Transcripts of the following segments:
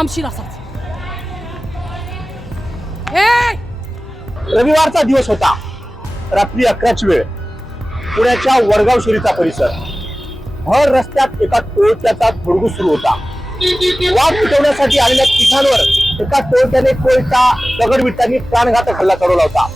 थांबशील असाच रविवारचा दिवस होता. रात्री अकराची वेळ. पुण्याच्या वडगाव शिरीचा परिसर. भर रस्त्यात एका टोळक्याचा भुरगू सुरू होता. वाद मिटवण्यासाठी आलेल्या तिघांवर एका टोळक्याने कोयता दगडविटांनी प्राणघातक हल्ला चढवला होता.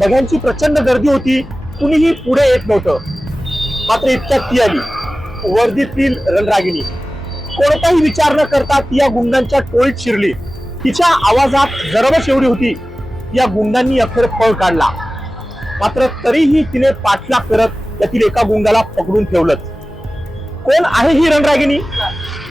बघ्यांची प्रचंड गर्दी होती. कुणीही पुढे येत नव्हतं. मात्र इतक्यात ती आली. वर्दीतील रणरागिणी. कोणताही विचार न करता ती या गुंडांच्या टोळीत शिरली. तिच्या आवाजात जरबच एवढी होती या गुंडांनी अखेर पळ काढला. मात्र तरीही तिने पाठलाग करत त्यातील एका गुंडाला पकडून ठेवलंच. कोण आहे ही रणरागिणी?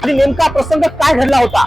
आणि नेमका प्रसंग काय घडला होता?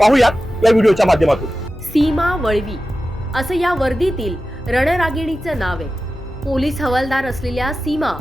पाहूयात या व्हिडिओच्या माध्यमातून. सीमा वळवी असं या वर्दीतील रणरागिणीचं नाव आहे. पोलीस हवालदार असलेल्या सीमा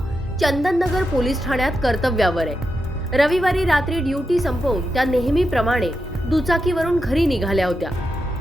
चंदननगर पोलीस ठाण्यात कर्तव्यावर आहे. रविवारी रात्री ड्युटी संपवून त्या नेहमीप्रमाणे दुचाकीवरून घरी निघाल्या होत्या.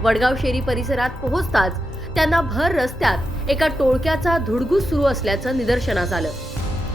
वडगाव शेरी परिसरात पोहोचताच त्यांना भर रस्त्यात एका टोळक्याचा धुडगूस सुरू असल्याचं निदर्शनास आलं.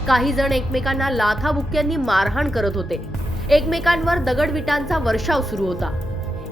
काही जण एकमेकांना लाथाबुक्क्यांनी मारहाण करत होते. एकमेकांवर दगडविटांचा वर्षाव सुरू होता.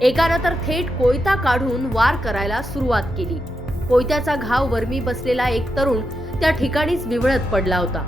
एकानं तर थेट कोयता काढून वार करायला सुरुवात केली. कोयत्याचा घाव वरमी बसलेला एक तरुण त्या ठिकाणीच विवळत पडला होता.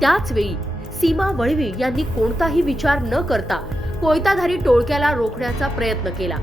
त्याच वेळी सीमा वळवी यांनी कोणताही विचार न करता कोयताधारी टोळक्याला रोखण्याचा प्रयत्न केला.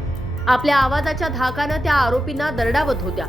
आपल्या आवाजाच्या धाकानं त्या आरोपींना दरडावत होत्या.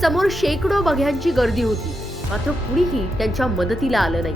समोर शेकडो बघ्यांची गर्दी होती. मात्र कुणीही त्यांच्या मदतीला आलं नाही.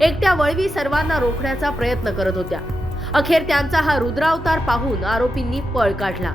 एकट्या वळवी सर्वांना रोखण्याचा प्रयत्न करत होत्या. अखेर त्यांचा हा रुद्रावतार पाहून आरोपींनी पळ काढला.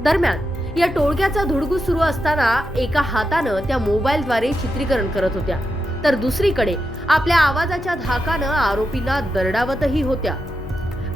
दरम्यान या टोळक्याचा धुडगू सुरू असताना एका हातानं त्या मोबाईलद्वारे चित्रीकरण करत होत्या. तर दुसरीकडे आपल्या आवाजाच्या धाकानं आरोपींना दरडावतही होत्या.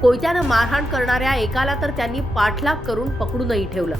कोयत्यानं मारहाण करणाऱ्या एकाला तर त्यांनी पाठलाग करून पकडूनही ठेवलं.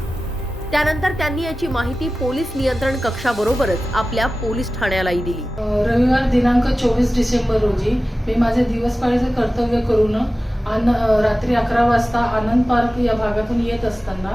त्यानंतर त्यांनी याची माहिती पोलीस नियंत्रण कक्षाबरोबरच आपल्या पोलीस ठाण्यालाही दिली. रविवार दिनांक चोवीस डिसेंबर रोजी मी माझे दिवसपाळीचे कर्तव्य करून आन रात्री अकरा वाजता आनंद पार्क या भागातून येत असताना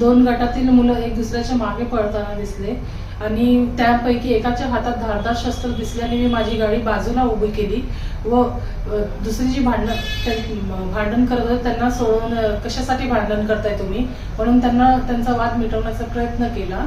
दोन गटातील मुलं एक दुसऱ्याच्या मागे पळताना दिसले. आणि त्यापैकी एकाच्या हातात धारदार शस्त्र दिसल्याने मी माझी गाडी बाजूला उभी केली व दुसरी जी भांडण त्या- भांडण करत होते त्यांना सोडवून कशासाठी भांडण करताय तुम्ही? म्हणून त्यांना त्यांचा वाद मिटवण्याचा प्रयत्न केला.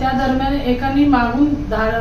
त्या दरम्यान एकाने मागून धार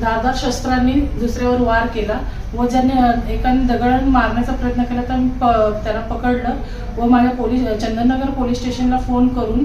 धारदार शस्त्रांनी दुसऱ्यावर वार केला व ज्याने एकाने दगड मारण्याचा प्रयत्न केला तर त्याला पकडलं व माझ्या पोलीस चंदननगर पोलीस स्टेशनला फोन करून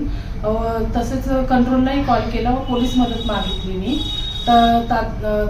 तसेच कंट्रोललाही कॉल केला व पोलीस मदत मागितली मी. तर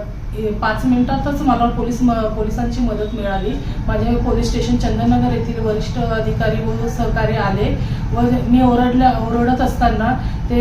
पाच मिनिटातच मला पोलीस पोलिसांची मदत मिळाली. माझे पोलीस स्टेशन चंदननगर येथील वरिष्ठ अधिकारी व सहकारी आले व मी ओरडल्या ओरडत असताना ते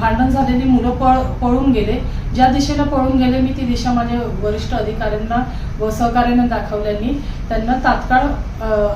भांडण झालेली मुलं पळ पळून गेले. ज्या दिशेला पळून गेले मी ती दिशा माझ्या वरिष्ठ अधिकाऱ्यांना व सहकार्यांना दाखवल्याने त्यांना तात्काळ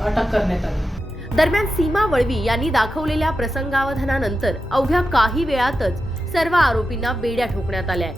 अटक करण्यात आली. दरम्यान सीमा वळवी यांनी दाखवलेल्या प्रसंगावधानानंतर अवघ्या काही वेळातच सर्व आरोपींना बेड्या ठोकण्यात आल्या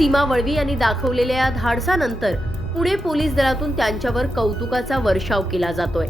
सीमा वळवी यांनी दाखवलेल्या या धाडसानंतर पुणे पोलीस दलातून त्यांच्यावर कौतुकाचा वर्षाव केला जातोय.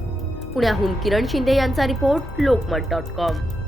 पुण्याहून किरण शिंदे यांचा रिपोर्ट लोकमत डॉट कॉम.